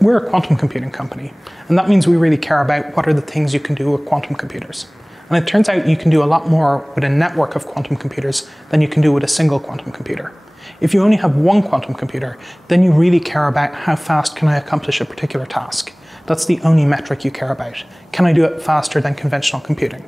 we're a quantum computing company, and that means we really care about what are the things you can do with quantum computers. And it turns out you can do a lot more with a network of quantum computers than you can do with a single quantum computer. If you only have one quantum computer, then you really care about how fast can I accomplish a particular task. That's the only metric you care about. Can I do it faster than conventional computing?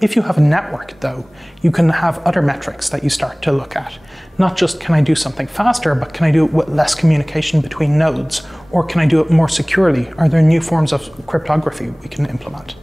If you have a network, though, you can have other metrics that you start to look at. Not just can I do something faster, but can I do it with less communication between nodes? Or can I do it more securely? Are there new forms of cryptography we can implement?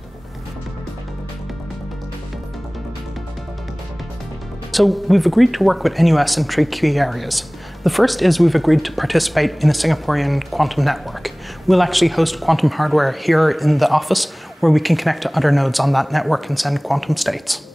So we've agreed to work with NUS in three key areas. The first is we've agreed to participate in a Singaporean quantum network. We'll actually host quantum hardware here in the office where we can connect to other nodes on that network and send quantum states.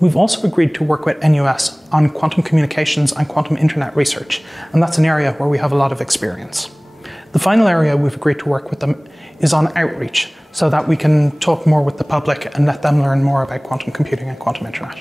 We've also agreed to work with NUS on quantum communications and quantum internet research, and that's an area where we have a lot of experience. The final area we've agreed to work with them is on outreach, so that we can talk more with the public and let them learn more about quantum computing and quantum internet.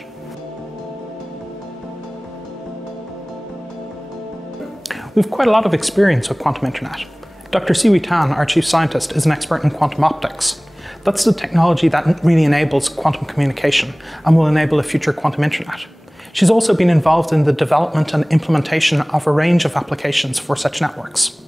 We've quite a lot of experience with quantum internet. Dr. Si-Hui Tan, our chief scientist, is an expert in quantum optics. That's the technology that really enables quantum communication and will enable a future quantum internet. She's also been involved in the development and implementation of a range of applications for such networks.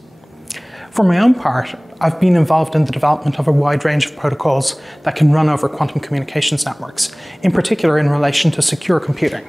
For my own part, I've been involved in the development of a wide range of protocols that can run over quantum communications networks, in particular in relation to secure computing.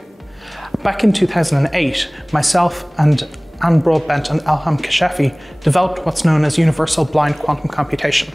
Back in 2008, myself and Anne Broadbent and Elham Kashefi developed what's known as Universal Blind Quantum Computation.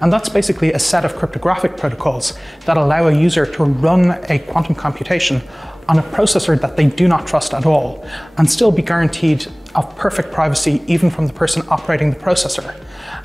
And that's basically a set of cryptographic protocols that allow a user to run a quantum computation on a processor that they do not trust at all and still be guaranteed of perfect privacy even from the person operating the processor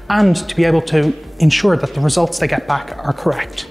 and to be able to ensure that the results they get back are correct.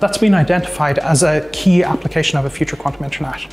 That's been identified as a key application of a future quantum internet.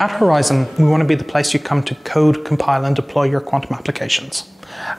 At Horizon, we want to be the place you come to code, compile, and deploy your quantum applications.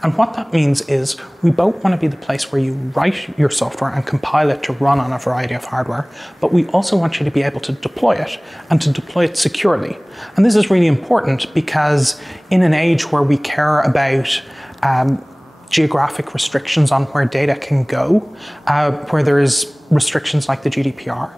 And what that means is we both want to be the place where you write your software and compile it to run on a variety of hardware, but we also want you to be able to deploy it and to deploy it securely. And this is really important because in an age where we care about um, geographic restrictions on where data can go, uh, where there is restrictions like the GDPR,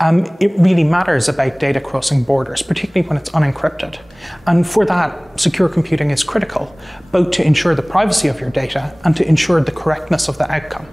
um, it really matters about data crossing borders, particularly when it's unencrypted. And for that, secure computing is critical, both to ensure the privacy of your data and to ensure the correctness of the outcome.